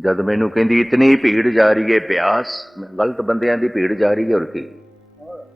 ਜਦ ਮੈਨੂੰ ਕਹਿੰਦੀ, ਇਤਨੀ ਭੀੜ ਜਾ ਰਹੀ ਹੈ ਪਿਆਸ। ਗਲਤ ਬੰਦਿਆਂ ਦੀ ਭੀੜ ਜਾ ਰਹੀ ਹੈ ਔਰ ਕੀ?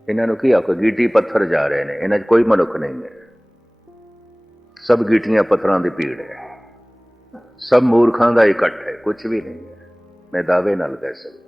ਇਹਨਾਂ ਨੂੰ ਕੀ ਆਖੋ, ਗੀਟੀ ਪੱਥਰ ਜਾ ਰਹੇ ਨੇ, ਇਹਨਾਂ 'ਚ ਕੋਈ ਮਨੁੱਖ ਨਹੀਂ ਹੈ। ਸਭ ਗੀਟੀਆਂ ਪੱਥਰਾਂ ਦੀ ਭੀੜ ਹੈ। ਸਭ ਮੂਰਖਾਂ ਦਾ ਇਕੱਠ ਹੈ ਕੁਝ ਵੀ ਨਹੀਂ ਹੈ। ਮੈਂ ਦਾਅਵੇ ਨਾਲ ਕਹਿ ਸਕਦਾ।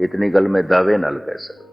ਇਤਨੀ ਗੱਲ ਮੈਂ ਦਾਅਵੇ ਨਾਲ ਕਹਿ ਸਕਦਾ।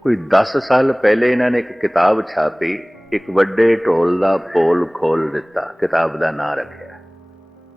ਕੋਈ 10 ਸਾਲ ਪਹਿਲੇ ਇਹਨਾਂ ਨੇ ਇੱਕ ਕਿਤਾਬ ਛਾਪੀ ਇੱਕ ਵੱਡੇ ਢੋਲ ਦਾ ਪੋਲ ਖੋਲ ਦਿੱਤਾ, ਕਿਤਾਬ ਦਾ ਨਾਂ ਰੱਖਿਆ।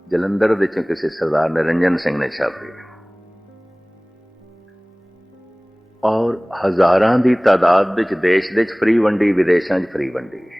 ਜਲੰਧਰ ਦੇ ਚੋਂ ਕਿਸੇ ਸਰਦਾਰ ਨਿਰੰਜਨ ਸਿੰਘ ਨੇ ਛਾਪੀ। ਔਰ ਹਜ਼ਾਰਾਂ ਦੀ ਤਾਦਾਦ ਵਿੱਚ ਦੇਸ਼ ਦੇ ਵਿੱਚ ਫ੍ਰੀ ਵੰਡੀ, ਵਿਦੇਸ਼ਾਂ 'ਚ ਫ੍ਰੀ ਵੰਡੀ।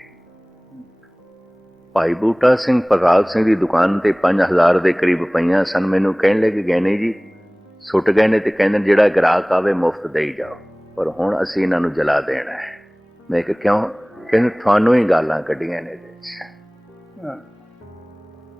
ਭਾਈ ਬੂਟਾ ਸਿੰਘ, ਪ੍ਰਤਾਪ ਸਿੰਘ ਦੀ ਦੁਕਾਨ ਤੇ 5000 ਦੇ ਕਰੀਬ ਪਈਆਂ ਸਨ। ਮੈਨੂੰ ਕਹਿਣ ਲੱਗੇ ਗਏ ਨੇ ਜੀ, ਸੁੱਟ ਗਏ ਨੇ ਤੇ ਕਹਿੰਦੇ ਨੇ, ਜਿਹੜਾ ਗ੍ਰਾਹਕ ਆਵੇ ਮੁਫਤ ਦੇਈ ਜਾਓ। ਪਰ ਹੁਣ ਅਸੀਂ ਇਹਨਾਂ ਨੂੰ ਜਲਾ ਦੇਣਾ ਹੈ। ਮੈਂ ਕਿਹਾ, ਕਿਉਂ? ਕਹਿੰਦੇ ਤੁਹਾਨੂੰ ਹੀ ਗਾਲਾਂ ਕੱਢੀਆਂ ਨੇ ਇਹਦੇ ਵਿੱਚ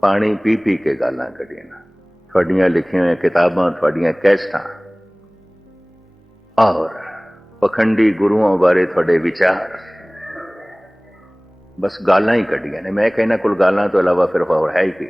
ਪਾਣੀ ਪੀ ਪੀ ਕੇ ਗਾਲਾਂ ਕੱਢੀਆਂ ਤੁਹਾਡੀਆਂ ਲਿਖੀਆਂ ਹੋਈਆਂ ਕਿਤਾਬਾਂ ਤੁਹਾਡੀਆਂ ਕੈਸਟਾਂ। ਔਰ ਪਖੰਡੀ ਗੁਰੂਆਂ ਬਾਰੇ ਤੁਹਾਡੇ ਵਿਚਾਰ। ਬਸ ਗਾਲਾਂ ਹੀ ਕੱਢੀਆਂ ਨੇ। ਮੈਂ ਕਹਿੰਦਾ ਕੋਲ ਗਾਲਾਂ ਤੋਂ ਇਲਾਵਾ ਫਿਰ ਹੋਰ ਹੈ ਹੀ ਕੀ?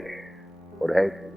ਹੋਰ ਹੈ?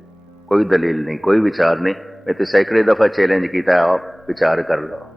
ਕੋਈ ਦਲੀਲ ਨਹੀਂ ਕੋਈ ਵਿਚਾਰ ਨਹੀਂ। ਮੈਂ ਤੇ ਸੈਂਕੜੇ ਦਫਾ ਚੈਲੰਜ ਕੀਤਾ ਆਪ ਵਿਚਾਰ ਕਰ ਲਓ।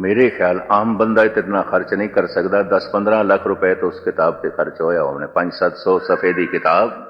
ਮੇਰੇ ਖਿਆਲ ਆਮ ਬੰਦਾ ਇਤਨਾ ਖਰਚ ਨਹੀਂ ਕਰ ਸਕਦਾ। 10-15 ਲੱਖ ਰੁਪਏ ਤੋਂ ਉਸ ਕਿਤਾਬ ਤੇ ਖਰਚ ਹੋਇਆ ਉਹਨੇ। 5-700 ਸਫੇ ਦੀ ਕਿਤਾਬ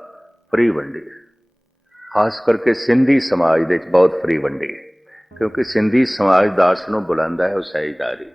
ਫ੍ਰੀ ਵੰਡੀ। ਖਾਸ ਕਰਕੇ ਸਿੰਧੀ ਸਮਾਜ ਦੇ ਵਿੱਚ ਬਹੁਤ ਫ੍ਰੀ ਵੰਡੀ। ਕਿਉਂਕਿ ਸਿੰਧੀ ਸਮਾਜ ਦਾਸ ਨੂੰ ਬੁਲਾਉਂਦਾ ਹੈ ਉਹ ਸਹਿਜਦਾਰੀ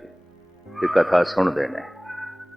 ਇਹ ਕਥਾ ਸੁਣਦੇ ਨੇ।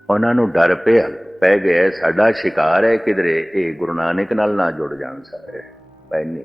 ਉਹਨਾਂ ਨੂੰ ਡਰ ਪਿਆ, ਪੈ ਗਿਆ ਸਾਡਾ ਸ਼ਿਕਾਰ ਹੈ ਕਿਧਰੇ ਇਹ ਗੁਰੂ ਨਾਨਕ ਨਾਲ ਨਾ ਜੁੜ ਜਾਣ ਸਾਰੇ। ਪੈ ਨਹੀਂ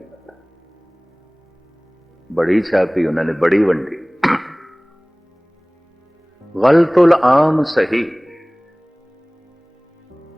ਬੜੀ ਛਾਪੀ ਉਹਨਾਂ ਨੇ, ਬੜੀ ਵੰਡੀ। ਗਲਤੁਲ ਆਮ ਸਹੀ।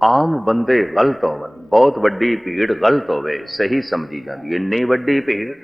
ਆਮ ਬੰਦੇ ਗਲਤ ਹੋਵਨ ਬਹੁਤ ਵੱਡੀ ਭੀੜ ਗਲਤ ਹੋਵੇ ਸਹੀ ਸਮਝੀ ਜਾਂਦੀ ਇੰਨੀ ਵੱਡੀ ਭੀੜ।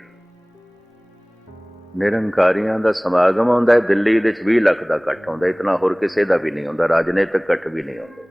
ਨਿਰੰਕਾਰੀਆਂ ਦਾ ਸਮਾਗਮ ਆਉਂਦਾ ਹੈ ਦਿੱਲੀ ਦੇ 20 ਲੱਖ ਦਾ ਇਕੱਠ ਆਉਂਦਾ ਇਤਨਾ ਹੋਰ ਕਿਸੇ ਦਾ ਵੀ ਨਹੀਂ ਆਉਂਦਾ, ਰਾਜਨੀਤਿਕ ਇਕੱਠ ਵੀ ਨਹੀਂ ਹੁੰਦਾ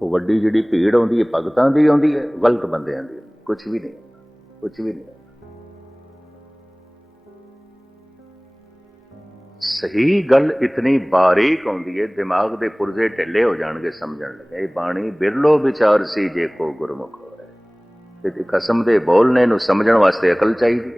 ਉਹ ਵੱਡੀ ਜਿਹੜੀ ਭੀੜ ਆਉਂਦੀ ਹੈ ਭਗਤਾਂ ਦੀ ਆਉਂਦੀ ਹੈ ਗਲਤ ਬੰਦਿਆਂ ਦੀ ਕੁਝ ਵੀ ਨਹੀਂ ਕੁਝ ਵੀ ਨਹੀਂ। ਸਹੀ ਗੱਲ ਇਤਨੀ ਬਾਰੀਕ ਆਉਂਦੀ ਹੈ ਦਿਮਾਗ ਦੇ ਪੁਰਜ਼ੇ ਢਿੱਲੇ ਹੋ ਜਾਣਗੇ, ਸਮਝਣ ਲੱਗੇ। ਇਹ ਬਾਣੀ ਬਿਰਲੋ ਵਿਚਾਰ ਸੀ, ਜੇ ਕੋ ਗੁਰਮੁਖ ਹੋਵੇ। ਤੇ ਕਸਮ ਦੇ ਬੋਲਨੇ ਨੂੰ ਸਮਝਣ ਵਾਸਤੇ ਅਕਲ ਚਾਹੀਦੀ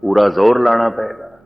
ਪੂਰਾ ਜ਼ੋਰ ਲਾਣਾ ਪਏਗਾ।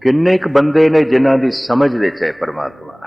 ਕਿੰਨੇ ਕੁ ਬੰਦੇ ਨੇ ਜਿਨ੍ਹਾਂ ਦੀ ਸਮਝ ਵਿੱਚ ਹੈ ਪਰਮਾਤਮਾ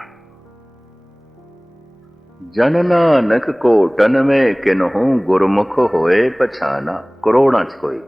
ਜਨ ਨਾਨਕ ਕੋ ਟਨਵੇਂ, ਕਿਨਹੂ ਗੁਰਮੁਖ ਹੋਏ, ਪਛਾਨਾ ਕਰੋੜਾਂ ਚ ਕੋਈ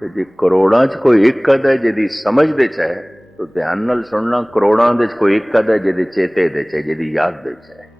ਤੇ ਜੇ ਕਰੋੜਾਂ ਚ ਕੋਈ ਇੱਕ ਅਦ ਹੈ ਜਿਹਦੀ ਸਮਝ ਦੇ ਚ ਹੈ, ਤਾਂ ਧਿਆਨ ਨਾਲ ਸੁਣਨਾ, ਕਰੋੜਾਂ ਦੇ ਚ ਕੋਈ ਇੱਕ ਅਦ ਹੈ ਜਿਹਦੇ ਚੇਤੇ ਦੇ ਚ ਹੈ, ਜਿਹਦੀ ਯਾਦ ਦੇ ਚ ਹੈ।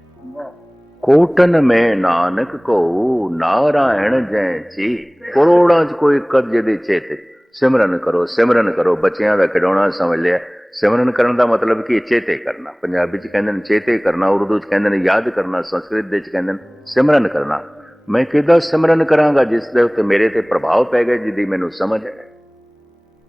ਕੋਟਨ ਮੈਂ ਨਾਨਕ ਕੋ ਨਾਰਾਇਣ ਜੈ ਜੀ ਕਰੋੜਾਂ ਚ ਕੋਈ ਇੱਕ ਅਦ ਜਿਹਦੇ ਚੇਤੇ। ਸਿਮਰਨ ਕਰੋ ਸਿਮਰਨ ਕਰੋ, ਬੱਚਿਆਂ ਦਾ ਖਿਡੌਣਾ ਸਮਝ ਲਿਆ। ਸਿਮਰਨ ਕਰਨ ਦਾ ਮਤਲਬ ਕਿ? ਚੇਤੇ ਕਰਨਾ। ਪੰਜਾਬੀ ਚ ਕਹਿੰਦੇ ਨੇ, ਚੇਤੇ ਕਰਨਾ, ਉਰਦੂ ਚ ਕਹਿੰਦੇ ਨੇ, ਯਾਦ ਕਰਨਾ, ਸੰਸਕ੍ਰਿਤ ਦੇ ਚ ਕਹਿੰਦੇ ਨੇ, ਸਿਮਰਨ ਕਰਨਾ। ਮੈਂ ਕਿਦਾਂ ਸਿਮਰਨ ਕਰਾਂਗਾ ਜਿਸ ਦੇ ਉੱਤੇ ਮੇਰੇ ਤੇ ਪ੍ਰਭਾਵ ਪੈ ਗਿਆ, ਜਿਹਦੀ ਮੈਨੂੰ ਸਮਝ ਹੈ?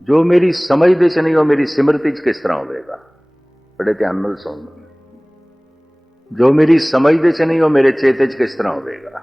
ਜੋ ਮੇਰੀ ਸਮਝ ਦੇ ਚ ਨਹੀਂ, ਉਹ ਮੇਰੀ ਸਿਮਰਤੀ ਚ ਕਿਸ ਤਰ੍ਹਾਂ ਹੋਵੇਗਾ? ਬੜੇ ਧਿਆਨ ਨਾਲ ਸੁਣ। ਜੋ ਮੇਰੀ ਸਮਝ ਦੇ ਚ ਨਹੀਂ, ਉਹ ਮੇਰੇ ਚੇਤੇ ਚ ਕਿਸ ਤਰ੍ਹਾਂ ਹੋਵੇਗਾ?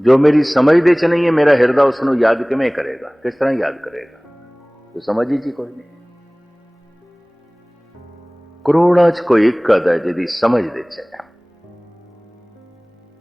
ਜੋ ਮੇਰੀ ਸਮਝ ਦੇ ਚ ਨਹੀਂ ਹੈ ਮੇਰਾ ਹਿਰਦਾ ਉਸ ਨੂੰ ਯਾਦ ਕਿਵੇਂ ਕਰੇਗਾ? ਕਿਸ ਤਰ੍ਹਾਂ ਯਾਦ ਕਰੇਗਾ? ਤੋ ਸਮਝ ਹੀ ਜੀ ਕੋਈ ਨਹੀਂ। ਕਰੋੜਾਂ ਚ ਕੋਈ ਇੱਕ ਅਦ ਹੈ ਜਿਹਦੀ ਸਮਝ ਦੇ ਚ ਹੈ?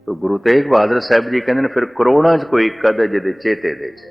ਤੋ ਗੁਰੂ ਤੇਗ ਬਹਾਦਰ ਸਾਹਿਬ ਜੀ ਕਹਿੰਦੇ ਨੇ, ਫਿਰ ਕਰੋੜਾਂ ਚ ਕੋਈ ਇੱਕ ਅਦ ਹੈ ਜਿਹਦੇ ਚੇਤੇ ਦੇ ਚ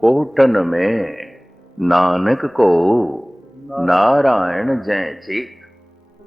ਕੋਟਨ ਮੇ ਨਾਨਕ ਕੋ ਨਾਰਾਇਣ ਜੈ ਜੀ।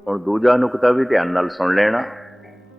ਹੁਣ ਦੂਜਾ ਨੁਕਤਾ ਵੀ ਧਿਆਨ ਨਾਲ ਸੁਣ ਲੈਣਾ,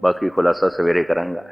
ਬਾਕੀ ਖੁਲਾਸਾ ਸਵੇਰੇ ਕਰਾਂਗਾ।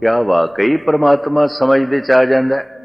ਕਿਆ ਵਾਕਈ ਪ੍ਰਮਾਤਮਾ ਸਮਝ ਦੇ ਚ ਆ ਜਾਂਦਾ ਹੈ?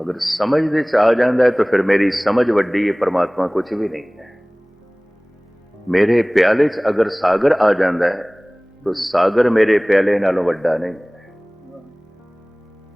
ਅਗਰ ਸਮਝ ਦੇ ਚ ਆ ਜਾਂਦਾ ਹੈ, ਤਾਂ ਫਿਰ ਮੇਰੀ ਸਮਝ ਵੱਡੀ ਹੈ, ਪ੍ਰਮਾਤਮਾ ਕੁਝ ਵੀ ਨਹੀਂ ਹੈ। ਮੇਰੇ ਪਿਆਲੇ 'ਚ ਅਗਰ ਸਾਗਰ ਆ ਜਾਂਦਾ ਹੈ, ਤਾਂ ਸਾਗਰ ਮੇਰੇ ਪਿਆਲੇ ਨਾਲੋਂ ਵੱਡਾ ਨਹੀਂ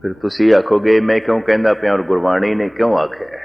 ਫਿਰ ਤੁਸੀਂ ਆਖੋਗੇ, ਮੈਂ ਕਿਉਂ ਕਹਿੰਦਾ ਪਿਆ ਔਰ ਗੁਰਬਾਣੀ ਨੇ ਕਿਉਂ ਆਖਿਆ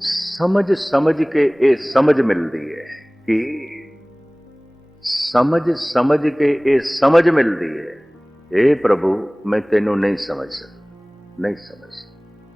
ਸਮਝ ਸਮਝ ਕੇ ਇਹ ਸਮਝ ਮਿਲਦੀ ਹੈ ਕਿ ਸਮਝ ਸਮਝ ਕੇ ਇਹ ਸਮਝ ਮਿਲਦੀ ਹੈ اے ਪ੍ਰਭੂ, ਮੈਂ ਤੈਨੂੰ ਨਹੀਂ ਸਮਝ ਸਕਦਾ, ਨਹੀਂ ਸਮਝ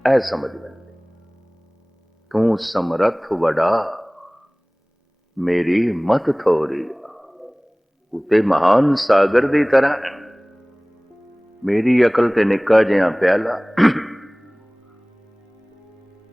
ਐ ਸਮਝ ਮਿਲਦੀ ਤੂੰ ਸਮਰੱਥ ਵਡਾ ਮੇਰੀ ਮਤ ਥੋੜੀ ਉਤੇ ਮਹਾਨ ਸਾਗਰ ਦੀ ਤਰ੍ਹਾਂ ਮੇਰੀ ਅਕਲ ਤੇ ਨਿੱਕਾ ਜਿਹਾ ਪਿਆਲਾ।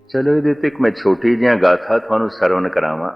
ਚਲੋ ਇਹਦੇ ਤੇ ਮੈਂ ਛੋਟੀ ਜਿਹਾ ਗਾਥਾ ਤੁਹਾਨੂੰ ਸਰਵਨ ਕਰਾਵਾਂ।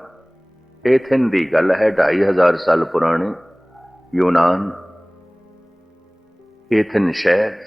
ਏਥਨ ਦੀ ਗੱਲ ਹੈ 2500 ਸਾਲ ਪੁਰਾਣੀ, ਯੂਨਾਨ। ਏਥਨ ਸ਼ਹਿਰ।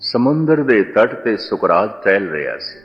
ਸਮੁੰਦਰ ਦੇ ਤੱਟ ਤੇ ਸੁਕਰਾਤ ਟਹਿਲ ਰਿਹਾ ਸੀ।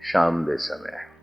ਸ਼ਾਮ ਦੇ ਸਮੇਂ।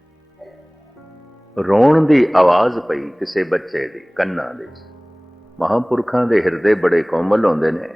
ਰੋਣ ਦੀ ਆਵਾਜ਼ ਪਈ ਕਿਸੇ ਬੱਚੇ ਦੀ, ਕੰਨਾਂ ਦੇ ਵਿੱਚ। ਮਹਾਪੁਰਖਾਂ ਦੇ ਹਿਰਦੇ ਬੜੇ ਕੋਮਲ ਹੁੰਦੇ ਨੇ।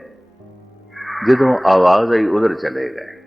ਜਦੋਂ ਆਵਾਜ਼ ਆਈ, ਉਧਰ ਚਲੇ ਗਏ।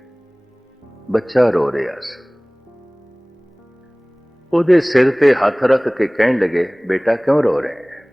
ਬੱਚਾ ਰੋ ਰਿਹਾ ਸੀ। ਉਹਦੇ ਸਿਰ ਤੇ ਹੱਥ ਰੱਖ ਕੇ ਕਹਿਣ ਲੱਗੇ, ਬੇਟਾ, ਕਿਉਂ ਰੋ ਰਹੇ ਹੈ?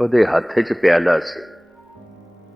ਉਹਦੇ ਹੱਥ 'ਚ ਪਿਆਲਾ ਸੀ।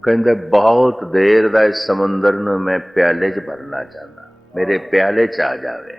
ਕਹਿੰਦਾ, ਬਹੁਤ ਦੇਰ ਦਾ ਇਸ ਸਮੁੰਦਰ ਨੂੰ ਮੈਂ ਪਿਆਲੇ 'ਚ ਭਰਨਾ ਚਾਹੁੰਦਾ। ਮੇਰੇ ਪਿਆਲੇ 'ਚ ਆ ਜਾਵੇ।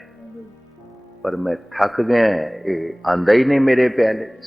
ਪਰ ਮੈਂ ਥੱਕ ਗਿਆ ਇਹ ਆਂਦਾ ਹੀ ਨਹੀਂ ਮੇਰੇ ਪਿਆਲੇ 'ਚ।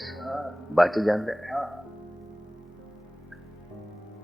ਬਚ ਜਾਂਦਾ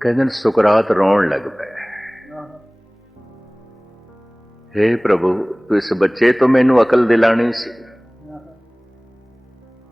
ਕਹਿੰਦੇ ਸੁਕਰਾਤ ਰੋਣ ਲੱਗ ਪਿਆ हे ਪ੍ਰਭੂ ਤੂੰ ਇਸ ਬੱਚੇ ਤੋਂ ਮੈਨੂੰ ਅਕਲ ਦਿਲਾਣੀ ਸੀ।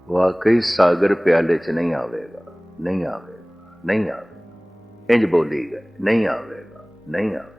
ਵਾਕਈ ਸਾਗਰ ਪਿਆਲੇ 'ਚ ਨਹੀਂ ਆਵੇਗਾ ਨਹੀਂ ਆਵੇਗਾ ਨਹੀਂ ਆਵੇਗਾ। ਇੰਜ ਬੋਲੀ ਗਏ ਨਹੀਂ ਆਵੇਗਾ ਨਹੀਂ ਆਵੇਗਾ।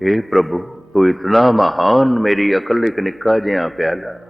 हे ਪ੍ਰਭੂ ਤੂੰ ਇਤਨਾ ਮਹਾਨ ਮੇਰੀ ਅਕਲ ਇੱਕ ਨਿੱਕਾ ਜਿਹਾ ਪਿਆਲਾ।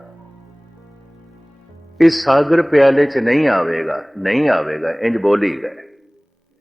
ਇਸ ਸਾਗਰ ਪਿਆਲੇ 'ਚ ਨਹੀਂ ਆਵੇਗਾ ਨਹੀਂ ਆਵੇਗਾ ਇੰਜ ਬੋਲੀ ਗਏ।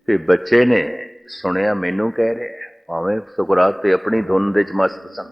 ਤੇ ਬੱਚੇ ਨੇ ਸੁਣਿਆ ਮੈਨੂੰ ਕਹਿ ਰਿਹਾ, ਭਾਵੇਂ ਸੁਕਰਾਤ ਤੇ ਆਪਣੀ ਧੁਨ ਦੇ ਚ ਮਸਤ ਸਨ।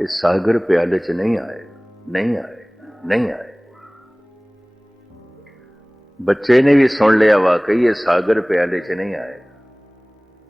ਇਹ ਸਾਗਰ ਪਿਆਲੇ ਚ ਨਹੀਂ ਆਏ ਨਹੀਂ ਆਏ ਨਹੀਂ ਆਏ। ਬੱਚੇ ਨੇ ਵੀ ਸੁਣ ਲਿਆ ਵਾਕਈ, ਇਹ ਸਾਗਰ ਪਿਆਲੇ ਚ ਨਹੀਂ ਆਏ।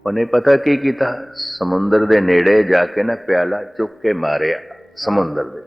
ਉਹਨੇ ਪਤਾ ਕੀ ਕੀਤਾ? ਸਮੁੰਦਰ ਦੇ ਨੇੜੇ ਜਾ ਕੇ ਨਾ ਪਿਆਲਾ ਚੁੱਕ ਕੇ ਮਾਰਿਆ ਸਮੁੰਦਰ ਦੇ।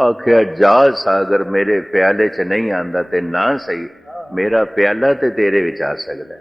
ਆਖਿਆ ਜਾ ਸਾਗਰ ਮੇਰੇ ਪਿਆਲੇ ਚ ਨਹੀਂ ਆਂਦਾ ਤੇ ਨਾ ਸਹੀ ਮੇਰਾ ਪਿਆਲਾ ਤੇ ਤੇਰੇ ਵਿੱਚ ਆ ਸਕਦਾ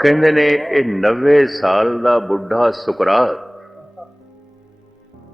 ਕਹਿੰਦੇ ਨੇ ਇਹ 90 ਸਾਲ ਦਾ ਬੁੱਢਾ ਸੁਕਰਾਤ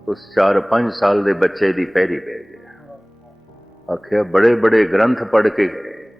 ਉਸ 4-5 ਸਾਲ ਦੇ ਬੱਚੇ ਦੀ ਪਹਿਰੀ ਪੈ ਆਖਿਆ, ਬੜੇ ਬੜੇ ਗ੍ਰੰਥ ਪੜ੍ਹ ਕੇ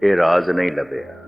ਇਹ ਰਾਜ਼ ਨਹੀਂ ਲੱਭਿਆ।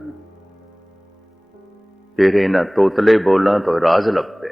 ਤੇਰੇ ਇਹਨਾਂ ਤੋਤਲੇ ਬੋਲਾਂ ਤੋਂ ਰਾਜ਼ ਲੱਭਿਆ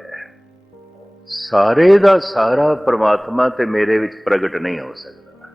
ਸਾਰੇ ਦਾ ਸਾਰਾ ਪ੍ਰਮਾਤਮਾ ਤੇ ਮੇਰੇ ਵਿੱਚ ਪ੍ਰਗਟ ਨਹੀਂ ਹੋ ਸਕਦਾ।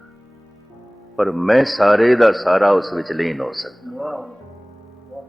ਪਰ ਮੈਂ ਸਾਰੇ ਦਾ ਸਾਰਾ ਉਸ ਵਿੱਚ ਲੀਨ ਹੋ ਸਕਦਾ।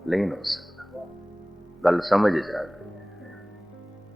ਲੀਨ ਹੋ ਸਕਦਾ। ਗੱਲ ਸਮਝ ਜਾ ਗਈ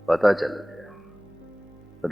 ਪਤਾ ਚੱਲ ਗਿਆ।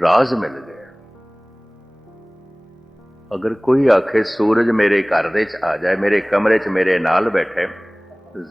ਰਾਜ਼ ਮਿਲ ਗਿਆ। ਅਗਰ ਕੋਈ ਆਖੇ, ਸੂਰਜ ਮੇਰੇ ਘਰ ਦੇ ਚ ਆ ਜਾਏ, ਮੇਰੇ ਕਮਰੇ ਚ ਮੇਰੇ ਨਾਲ ਬੈਠੇ,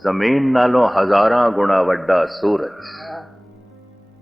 ਜ਼ਮੀਨ ਨਾਲੋਂ ਹਜ਼ਾਰਾਂ ਗੁਣਾ ਵੱਡਾ ਸੂਰਜ,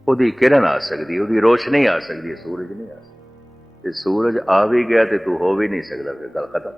ਉਹਦੀ ਕਿਰਨ ਆ ਸਕਦੀ, ਉਹਦੀ ਰੋਸ਼ਨੀ ਆ ਸਕਦੀ, ਸੂਰਜ ਨਹੀਂ ਆ ਸਕਦਾ। ਤੇ ਸੂਰਜ ਆ ਵੀ ਗਿਆ ਤੇ ਤੂੰ ਹੋ ਵੀ ਨਹੀਂ ਸਕਦਾ, ਫਿਰ ਗੱਲ ਖਤਮ।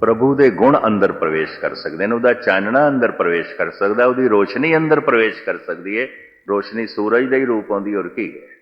ਪ੍ਰਭੂ ਦੇ ਗੁਣ ਅੰਦਰ ਪ੍ਰਵੇਸ਼ ਕਰ ਸਕਦੇ ਨੇ, ਉਹਦਾ ਚਾਨਣਾ ਅੰਦਰ ਪ੍ਰਵੇਸ਼ ਕਰ ਸਕਦਾ, ਉਹਦੀ ਰੋਸ਼ਨੀ ਅੰਦਰ ਪ੍ਰਵੇਸ਼ ਕਰ ਸਕਦੀ ਹੈ ਰੋਸ਼ਨੀ ਸੂਰਜ ਦਾ ਹੀ ਰੂਪ ਆਉਂਦੀ ਔਰ ਕੀ ਹੈ?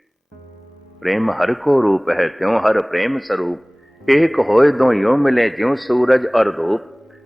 ਪ੍ਰੇਮ ਹਰ ਕੋ ਰੂਪ ਹੈ, ਤਿਉ ਹਰ ਪ੍ਰੇਮ ਸਰੂਪ। ਏਕ ਹੋਏ ਦੋਇਓ ਮਿਲੇ ਜਿਉ ਸੂਰਜ ਅਰ ਧੂਪ।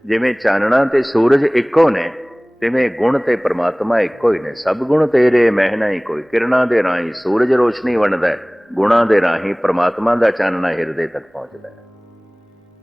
ਜਿਵੇਂ ਚਾਨਣਾ ਤੇ ਸੂਰਜ ਇੱਕੋ ਨੇ, ਤਿਵੇਂ ਗੁਣ ਤੇ ਪ੍ਰਮਾਤਮਾ ਇੱਕੋ ਹੀ ਨੇ। ਸਭ ਗੁਣ ਤੇਰੇ ਮਹਿਨਾ ਹੀ ਕੋਈ। ਕਿਰਨਾਂ ਦੇ ਰਾਹੀਂ ਸੂਰਜ ਰੋਸ਼ਨੀ ਵੰਡਦਾ ਹੈ, ਗੁਣਾਂ ਦੇ ਰਾਹੀਂ ਪ੍ਰਮਾਤਮਾ ਦਾ ਚਾਨਣਾ ਹਿਰਦੇ ਤੱਕ ਪਹੁੰਚਦਾ ਹੈ।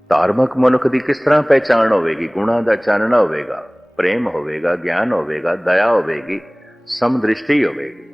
ਧਾਰਮਿਕ ਮਨੁੱਖ ਦੀ ਕਿਸ ਤਰ੍ਹਾਂ ਪਹਿਚਾਣ ਹੋਵੇਗੀ? ਗੁਣਾਂ ਦਾ ਚਾਨਣਾ ਹੋਵੇਗਾ, ਪ੍ਰੇਮ ਹੋਵੇਗਾ, ਗਿਆਨ ਹੋਵੇਗਾ, ਦਇਆ ਹੋਵੇਗੀ, ਸਮਦ੍ਰਿਸ਼ਟੀ ਹੋਵੇਗੀ।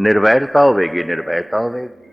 ਨਿਰਵੈਰਤਾ ਹੋਵੇਗੀ ਨਿਰਭੈਤਾ ਹੋਵੇਗੀ।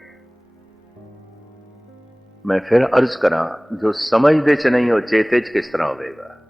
ਮੈਂ ਫਿਰ ਅਰਜ਼ ਕਰਾਂ ਜੋ ਸਮਝਦੇ ਚ ਨਹੀਂ ਉਹ ਚੇਤੇ ਚ ਕਿਸ ਤਰ੍ਹਾਂ ਹੋਵੇਗਾ?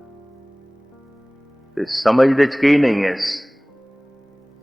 ਤੇ ਸਮਝਦੇ ਚ ਕੀ ਨਹੀਂ ਹੈ?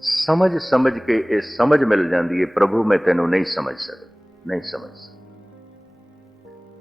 ਸਮਝ ਸਮਝ ਕੇ ਇਹ ਸਮਝ ਮਿਲ ਜਾਂਦੀ ਹੈ ਪ੍ਰਭੂ ਮੈਂ ਤੈਨੂੰ ਨਹੀਂ ਸਮਝ ਸਕਦਾ ਨਹੀਂ ਸਮਝ ਸਕਦਾ।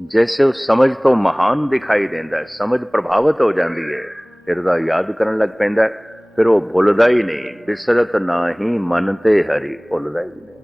ਜੈਸੇ ਉਹ ਸਮਝ ਤੋਂ ਮਹਾਨ ਦਿਖਾਈ ਦਿੰਦਾ ਹੈ ਸਮਝ ਪ੍ਰਭਾਵਿਤ ਹੋ ਜਾਂਦੀ ਹੈ ਹਿਰਦਾ ਯਾਦ ਕਰਨ ਲੱਗ ਪੈਂਦਾ ਹੈ, ਫਿਰ ਉਹ ਭੁੱਲਦਾ ਹੀ ਨਹੀਂ, ਬਿਸਰਤ ਨਾਹੀ ਮਨ ਤੇ ਹਰੀ ਭੁੱਲਦਾ ਹੀ ਨਹੀਂ।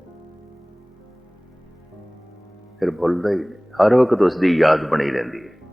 ਫਿਰ ਭੁੱਲਦਾ ਹੀ ਨਹੀਂ। ਹਰ ਵਕਤ ਉਸ ਦੀ ਯਾਦ ਬਣੀ ਰਹਿੰਦੀ ਹੈ।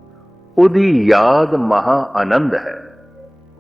ਉਹਦੀ ਯਾਦ ਮਹਾ ਆਨੰਦ ਹੈ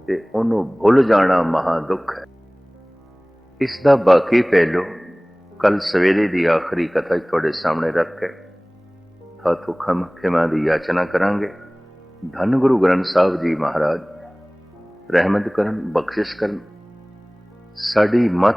ਤੇ ਉਹਨੂੰ ਭੁੱਲ ਜਾਣਾ ਮਹਾ ਦੁੱਖ ਹੈ। ਇਸ ਦਾ ਬਾਕੀ ਪਹਿਲੂ ਕੱਲ ਸਵੇਰੇ ਦੀ ਆਖਰੀ ਕਥਾ ਤੁਹਾਡੇ ਸਾਹਮਣੇ ਰੱਖ ਕੇ ਥਾਤੂ ਖਮ ਖਿਮਾ ਦੀ ਯਾਚਨਾ ਕਰਾਂਗੇ। ਧੰਨ ਗੁਰੂ ਗ੍ਰੰਥ ਸਾਹਿਬ ਜੀ ਮਹਾਰਾਜ। ਰਹਿਮਤ ਕਰਨ, ਬਖਸ਼ਿਸ਼ ਕਰਨ। ਸਾਡੀ ਮਤ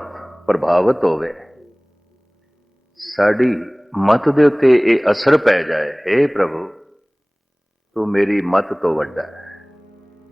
ਪ੍ਰਭਾਵਿਤ ਹੋਵੇ। ਸਾਡੀ ਮਤ ਦੇ ਉੱਤੇ ਇਹ ਅਸਰ ਪੈ ਜਾਏ हे ਪ੍ਰਭੂ, ਤੂੰ ਮੇਰੀ ਮਤ ਤੋਂ ਵੱਡਾ ਹੈ।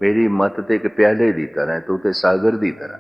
ਮੇਰੀ ਮਤ ਤੇ ਇੱਕ ਪਿਆਲੇ ਦੀ ਤਰ੍ਹਾਂ ਤੂੰ ਤੇ ਸਾਗਰ ਦੀ ਤਰ੍ਹਾਂ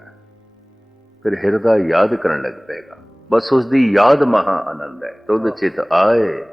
ਫਿਰ ਹਿਰਦਾ ਯਾਦ ਕਰਨ ਲੱਗ ਪਏਗਾ। ਬਸ ਉਸ ਦੀ ਯਾਦ ਮਹਾ ਆਨੰਦ ਹੈ। ਤੁਧ ਚਿਤ ਆਏ,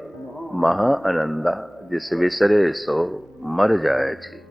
ਮਹਾ ਆਨੰਦਾ, ਜਿਸ ਵਿਸਰੇ ਸੋ ਮਰ ਜਾਏ ਜੀ।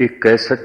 ਇੱਕ ਕੈਸਟ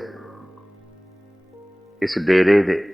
ਇਸ ਡੇਰੇ ਦੇ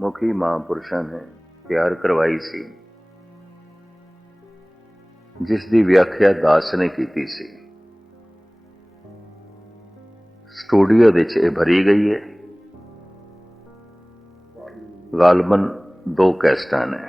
ਮੁਖੀ ਮਹਾਂਪੁਰਸ਼ਾਂ ਨੇ ਤਿਆਰ ਕਰਵਾਈ ਸੀ। ਜਿਸ ਦੀ ਵਿਆਖਿਆ ਦਾਸ ਨੇ ਕੀਤੀ ਸੀ। ਸਟੂਡੀਓ ਵਿੱਚ ਇਹ ਭਰੀ ਗਈ ਹੈ। ਗਾਲਬਨ ਦੋ ਕੈਸਟਾਂ ਨੇ।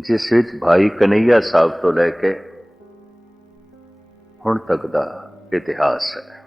ਜਿਸ ਵਿੱਚ ਭਾਈ ਕਨਈਆ ਸਾਹਿਬ ਤੋਂ ਲੈ ਕੇ ਹੁਣ ਤੱਕ ਦਾ ਇਤਿਹਾਸ ਹੈ।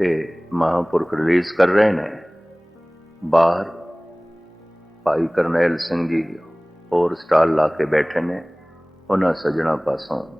ਇਹ ਮਹਾਂਪੁਰਖ ਰਿਲੀਜ਼ ਕਰ ਰਹੇ ਨੇ। ਬਾਹਰ ਭਾਈ ਕਰਨੈਲ ਸਿੰਘ ਜੀ ਹੋਰ ਸਟਾਲ ਲਾ ਕੇ ਬੈਠੇ ਨੇ। ਉਹਨਾਂ ਸੱਜਣਾ ਪਾਸੋਂ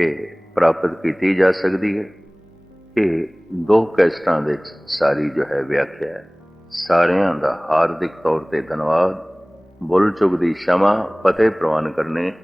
ਇਹ ਪ੍ਰਾਪਤ ਕੀਤੀ ਜਾ ਸਕਦੀ ਹੈ। ਇਹ ਦੋ ਕੈਸਟਾਂ ਵਿੱਚ ਸਾਰੀ ਜੋ ਹੈ ਵਿਆਖਿਆ ਹੈ। ਸਾਰਿਆਂ ਦਾ ਹਾਰਦਿਕ ਤੌਰ ਤੇ ਧੰਨਵਾਦ। ਬੁੱਲ ਚੁਗ ਦੀ ਸ਼ਮਾ ਫਤਿਹ ਪ੍ਰਵਾਨ ਕਰਨੇ